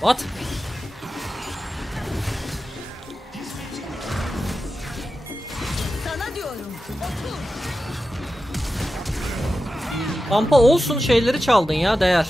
What? Sana diyorum. Otur. Pampa olsun şeyleri çaldın ya değer.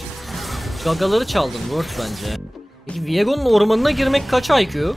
Gagaları çaldın worth bence. Peki Viego'nun ormanına girmek kaç IQ?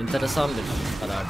Enteresan bir karardı.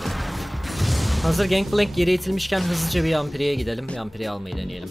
Hazır Gangplank geri itilmişken hızlıca bir Yampiri'ye gidelim. Yampiri'yi almayı deneyelim.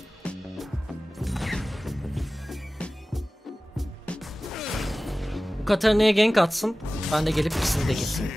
Katarina'ya gank atsın. Ben de gelip ikisini de keseyim.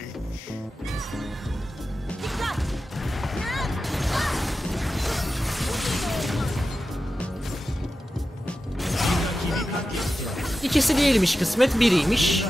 İkisi değilmiş kısmet biriymiş.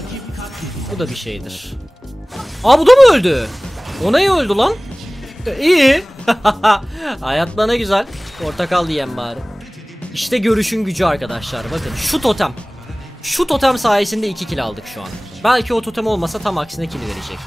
Bu da bir şeydir. Aa bu da mı öldü? O ne öldü lan? E, İyi. Hayat bana güzel. Portakal yiyen bari. İşte görüşün gücü arkadaşlar. Bakın şu totem. Şu totem sayesinde 2 kill aldık şu an. Belki o totem olmasa tam aksine kill verecektik.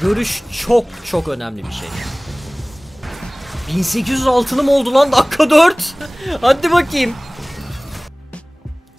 Görüş çok çok önemli bir şey. 1800 altınım oldu lan dakika 4. Hadi bakayım.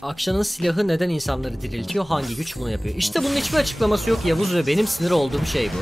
Akşanın silahı neden insanları diriltiyor? Hangi güç bunu yapıyor? İşte bunun hiçbir açıklaması yok Yavuz ve benim sinir olduğum şey bu.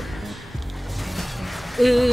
Ee,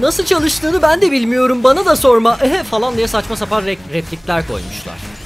nasıl çalıştığını ben de bilmiyorum bana da sorma ehe falan diye saçma sapan replikler koymuşlar.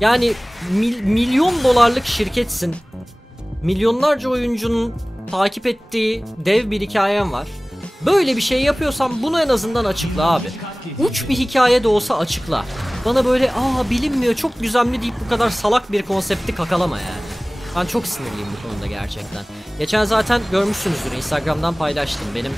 Yani mil- milyon dolarlık şirketsin. Milyonlarca oyuncunun takip ettiği dev bir hikayen var. Böyle bir şey yapıyorsan bunu en azından açıkla abi. Uç bir hikaye de olsa açıkla. Bana böyle aa bilinmiyor çok güzelli deyip bu kadar salak bir konsepti kakalama yani. Ben çok sinirliyim bu konuda gerçekten. Geçen zaten görmüşsünüzdür Instagram'dan paylaştım. Benim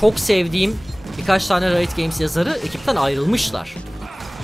çok sevdiğim birkaç tane Riot Games yazarı ekipten ayrılmışlar.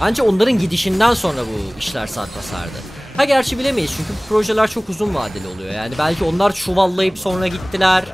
Bence onların gidişinden sonra bu işler sarpa sardı. Ha gerçi bilemeyiz çünkü bu projeler çok uzun vadeli oluyor. Yani belki onlar çuvallayıp sonra gittiler.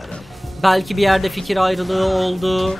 Belki bir yerde fikir ayrılığı oldu.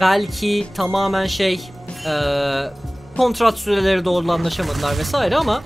Belki tamamen şey eee, kontrat süreleri doğru anlaşamadılar vesaire ama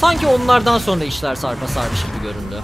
sanki onlardan sonra işler sarpa sarmış gibi göründü.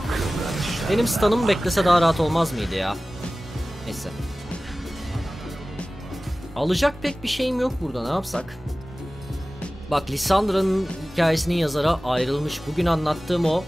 Benim stanım beklese daha rahat olmaz mıydı ya? Neyse. Alacak pek bir şeyim yok burada ne yapsak? Bak Lissandra'nın hikayesinin yazarı ayrılmış. Bugün anlattığım o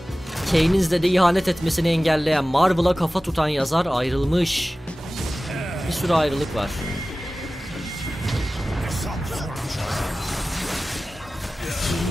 Kane'in de ihanet etmesini engelleyen Marvel'a kafa tutan yazar ayrılmış. Bir sürü ayrılık var.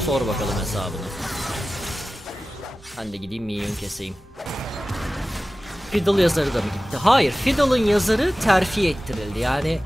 Sor bakalım hesabını. Ben de gideyim minyon keseyim. Fiddle yazarı da mı gitti? Hayır, Fiddle'ın yazarı terfi ettirildi. Yani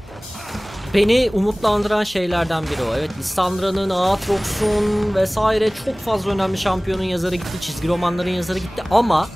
beni umutlandıran şeylerden biri o. Evet, Lissandra'nın, Aatrox'un vesaire çok fazla önemli şampiyonun yazarı gitti, çizgi romanların yazarı gitti ama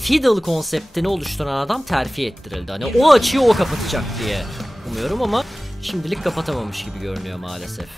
Fiddle konseptini oluşturan adam terfi ettirildi. Hani o açıyı o kapatacak diye umuyorum ama şimdilik kapatamamış gibi görünüyor maalesef.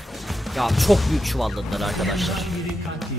Ya çok büyük çuvalladılar arkadaşlar.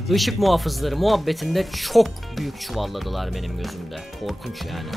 Işık muhafızları muhabbetinde çok büyük çuvalladılar benim gözümde. Korkunç yani.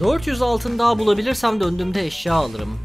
400 altın daha bulabilirsem döndüğümde eşya alırım.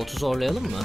Botu zorlayalım mı?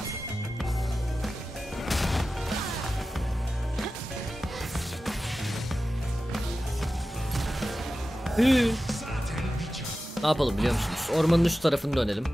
Ne yapalım biliyor musunuz? Ormanın üst tarafını dönelim.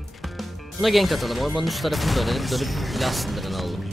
Buna gank atalım. Ormanın üst tarafını dönelim. Dönüp silah sınırını alalım.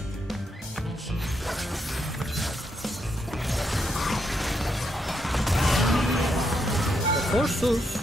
Eforsuz.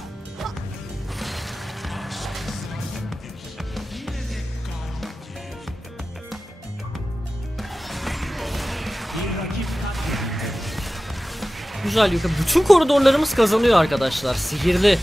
Güzel Yuka. Bütün koridorlarımız kazanıyor arkadaşlar. Sihirli.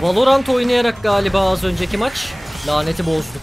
Valorant oynayarak galiba az önceki maç laneti bozduk.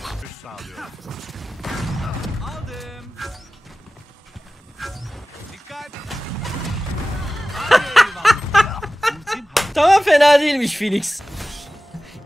Tamam fena değilmiş Phoenix.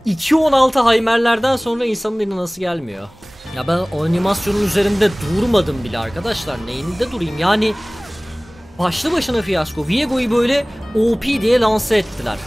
2.16 Heimer'lerden sonra insanın eline nasıl gelmiyor? Ya ben animasyonun üzerinde durmadım bile arkadaşlar. Neyinde durayım? Yani başlı başına fiyasko. Viego'yu böyle OP diye lanse ettiler.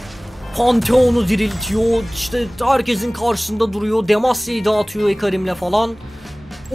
Pantheon'u diriltiyor. işte herkesin karşısında duruyor. Demacia'yı dağıtıyor Ekarim'le falan.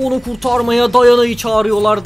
Onu kurtarmaya Dayana'yı çağırıyorlar.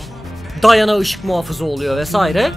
Dayana ışık muhafızı oluyor vesaire.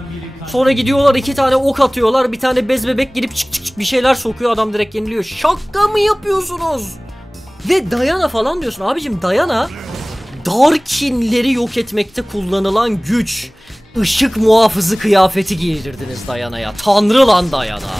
Sonra gidiyorlar iki tane ok atıyorlar. Bir tane bez bebek girip çık çık çık bir şeyler sokuyor. Adam direkt yeniliyor. Şaka mı yapıyorsunuz? Ve Dayana falan diyorsun. Abicim Dayana Darkinleri yok etmekte kullanılan güç. ışık muhafızı kıyafeti giydirdiniz Dayana'ya. Tanrı lan Dayana.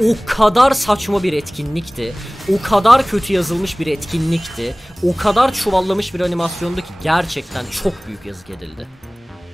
O kadar saçma bir etkinlikti. O kadar kötü yazılmış bir etkinlikti. O kadar çuvallamış bir animasyondu ki gerçekten çok büyük yazık edildi.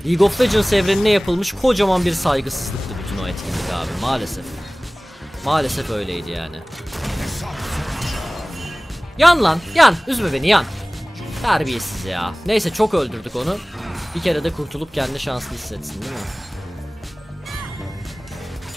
League of Legends evrenine yapılmış kocaman bir saygısızlıktı bütün o etkinlik abi maalesef. Maalesef öyleydi yani. Yan lan yan üzme beni yan. Terbiyesiz ya. Neyse çok öldürdük onu. Bir kere de kurtulup kendi şanslı hissetsin değil mi?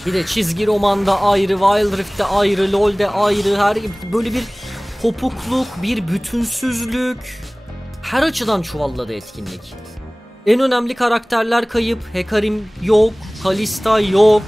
Bir de çizgi romanda ayrı, Wild Rift'te ayrı, LoL'de ayrı, her böyle bir kopukluk, bir bütünsüzlük. Her açıdan çuvalladı etkinlik. En önemli karakterler kayıp, Hekarim yok, Kalista yok.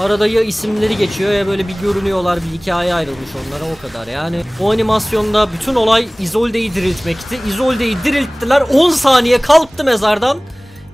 Arada ya isimleri geçiyor ya böyle bir görünüyorlar bir hikaye ayrılmış onlara o kadar yani. O animasyonda bütün olay Isolde'yi diriltmekti. Isolde'yi dirilttiler 10 saniye kalktı mezardan.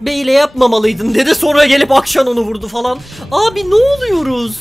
Beyle yapmamalıydın dedi sonra gelip Akşan onu vurdu falan. Abi ne oluyoruz?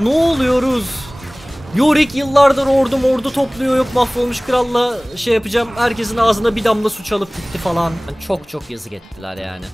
Ne oluyoruz? Yorick yıllardır ordu ordu topluyor yok mahvolmuş kralla şey yapacağım herkesin ağzına bir damla su çalıp gitti falan. Yani çok çok yazık ettiler yani.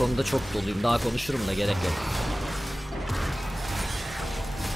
Konuda çok doluyum daha konuşurum da gerek yok.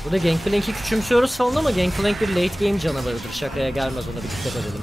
Burada Gangplank'i küçümsüyoruz falan ama Gangplank bir late game canavarıdır şakaya gelmez ona bir dikkat edelim.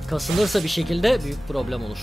Kasılırsa bir şekilde büyük problem olur.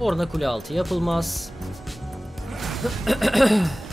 Orna kule altı yapılmaz.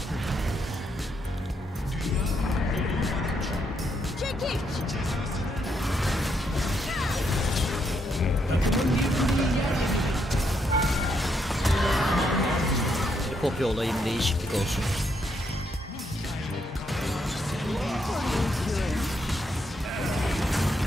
Kopya olayım değişiklik olsun.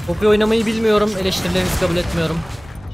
Poppy oynamayı bilmiyorum. Eleştirilerinizi kabul etmiyorum.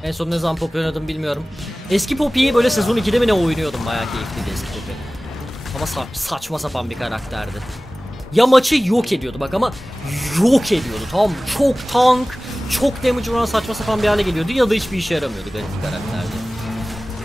En son ne zaman Poppy oynadım bilmiyorum. Eski Poppy'yi böyle sezon 2'de mi ne oynuyordum. Bayağı keyifliydi eski Poppy. Ama sa saçma sapan bir karakterdi. Ya maçı yok ediyordu bak ama yok ediyordu tamam? Çok tank, çok damage vuran saçma sapan bir hale geliyordu ya da hiçbir işe yaramıyordu garip bir karakterdi.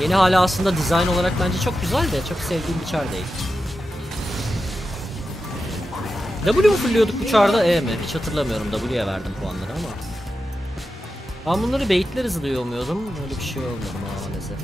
Yeni hala aslında dizayn olarak bence çok güzel de çok sevdiğim bir çar değil. W mu fulliyorduk bu çarda E mi? Hiç hatırlamıyorum W'ye verdim puanları ama. Ben bunları baitleriz diyor muyum? Öyle bir şey olmadı maalesef.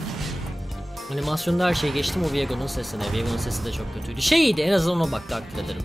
Animasyonda her şeyi geçtim o Viego'nun sesine. Viego'nun sesi de çok kötüydü. Şeydi en azından ona bak takdir ederim.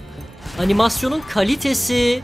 Animasyonun kalitesi,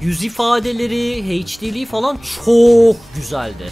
yüz ifadeleri, HD'liği falan çok güzeldi.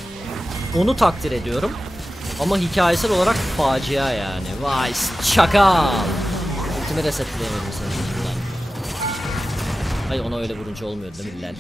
Onu takdir ediyorum. Ama hikayesel olarak facia yani. Vay çakal. Ultimi resetleyemedim senin yüzünden. Ay ona öyle vurunca olmuyor değil mi Lel?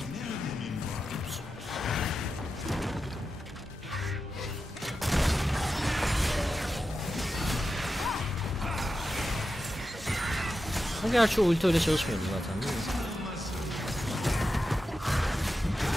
Gerçi ulti öyle çalışmıyordu zaten değil mi?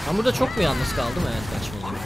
Ben burada çok mu yalnız kaldım? Evet kaçmalıyım.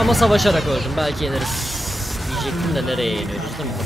Ama savaşarak öldüm. Belki yeneriz. Diyecektim de nereye yeniyoruz değil mi?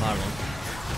Pardon.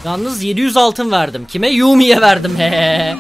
Yalnız 700 altın verdim. Kime? Yumi'ye verdim. He.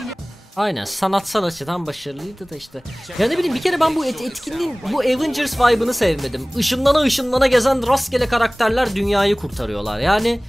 Aynen sanatsal açıdan başarılıydı da işte. Ya ne bileyim bir kere ben bu et etkinliğin bu Avengers vibe'ını sevmedim. Işınlana ışınlana gezen rastgele karakterler dünyayı kurtarıyorlar. Yani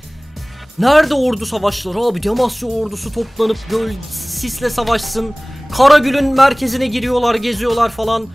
nerede ordu savaşları abi? Demasya ordusu toplanıp göl sisle savaşsın. Karagül'ün merkezine giriyorlar, geziyorlar falan.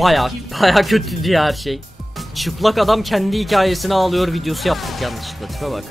Baya baya kötüydü her şey. Çıplak adam kendi hikayesini ağlıyor videosu yaptık yanlışlıkla tipe bak.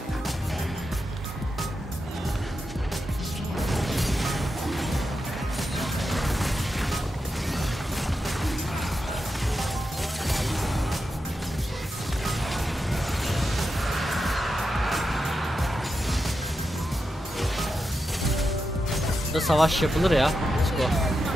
Burada savaş yapılır ya. Let's go.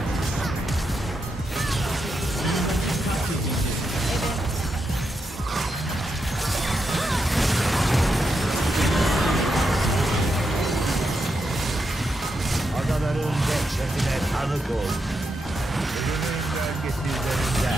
Ölümün gölgesi üzerinde.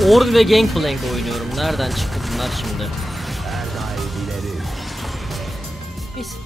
Kullan. Ord ve Gangplank oynuyorum. Nereden çıktı bunlar şimdi? Neyse.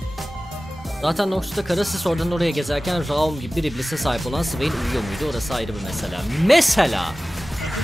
Zaten Noxus'ta Karasis oradan oraya gezerken Raum gibi bir iblise sahip olan Swain uyuyor muydu? Orası ayrı bir mesele. Mesela!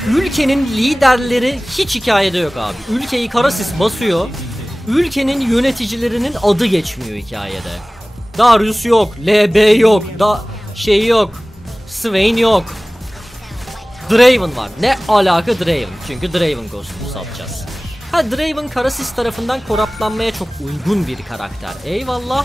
Ülkenin liderleri hiç hikayede yok abi. Ülkeyi Karasis basıyor. Ülkenin yöneticilerinin adı geçmiyor hikayede. Darius yok, LB yok, da şey yok, Swain yok. Draven var. Ne alaka Draven? Çünkü Draven kostümü satacağız. Ha Draven Karasis tarafından koraplanmaya çok uygun bir karakter. Eyvallah.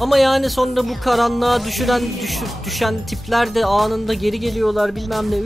Ama yani sonra bu karanlığa düşüren düşü- düşen tipler de anında geri geliyorlar bilmem ne.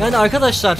Yani arkadaşlar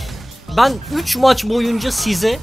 ben 3 maç boyunca size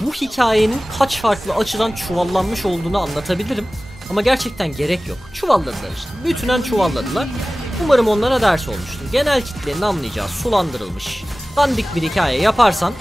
bu hikayenin kaç farklı açıdan çuvallanmış olduğunu anlatabilirim. Ama gerçekten gerek yok. Çuvalladılar işte. Bütünen çuvalladılar. Umarım onlara ders olmuştur. Genel kitlenin anlayacağı sulandırılmış. Dandik bir hikaye yaparsan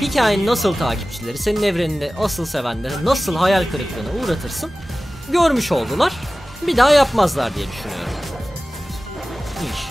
hikayenin nasıl takipçileri, senin evreninde asıl sevenleri nasıl hayal kırıklığına uğratırsın görmüş oldular. Bir daha yapmazlar diye düşünüyorum. İş.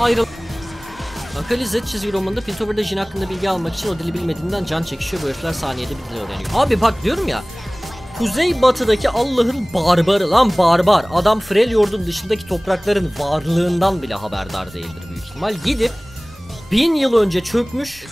Ayrıl. Akali Z çizgi romanında Piltover'da Jin hakkında bilgi almak için o dili bilmediğinden can çekişiyor. Bu herifler saniyede bir dil öğreniyor. Abi bak diyorum ya. Kuzey batıdaki Allah'ın barbarı lan barbar. Adam Freljord'un dışındaki toprakların varlığından bile haberdar değildir büyük ihtimal. Gidip bin yıl önce çökmüş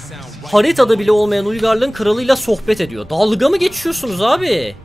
haritada bile olmayan uygarlığın kralıyla sohbet ediyor. Dalga mı geçiyorsunuz abi?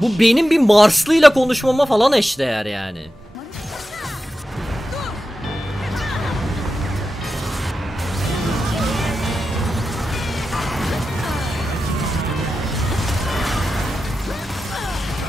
Bu benim bir Marslıyla konuşmama falan eşdeğer yani.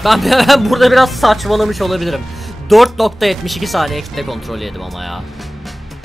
Ben, ben burada biraz saçmalamış olabilirim. 4.72 saniye kitle kontrol yedim ama ya.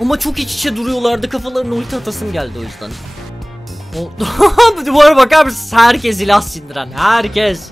Ama çok iç içe duruyorlardı kafalarına ulti atasım geldi o yüzden. O duvara bakar mısın? Herkes ilah sindiren. Herkes.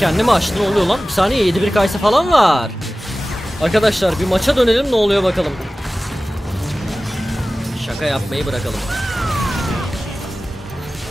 Kendimi açtı ne oluyor lan? Bir saniye 7-1 kaysa falan var. Arkadaşlar bir maça dönelim ne oluyor bakalım. Şaka yapmayı bırakalım.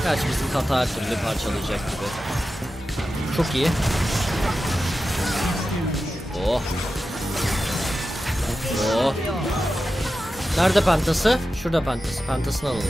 Gerçi bizim kata her türlü parçalayacak gibi. Çok iyi. Oh. Oh. Nerede pentası? Şurada pentası. Pentasını alalım.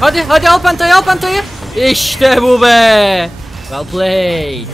Hadi hadi al pentayı al pentayı. İşte bu be. Well played.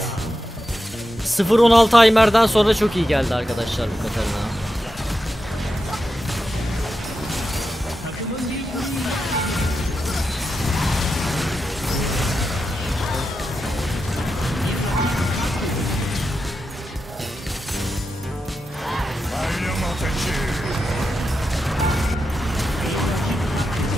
0-16 timer'dan sonra çok iyi geldi arkadaşlar bu Katarina.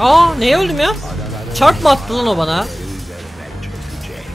Aa neye öldüm ya? Çarp mı attı lan o bana?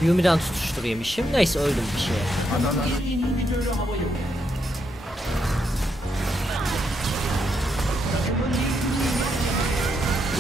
Yumi'den tutuşturayım işim. Neyse öldüm bir şeye.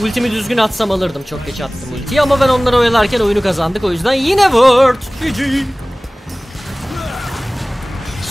Ultimi düzgün atsam alırdım. Çok geç attım ultiyi ama ben onları oyalarken oyunu kazandık. O yüzden yine Word. GG.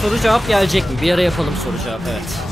Soru cevap gelecek mi? Bir ara yapalım soru cevap evet.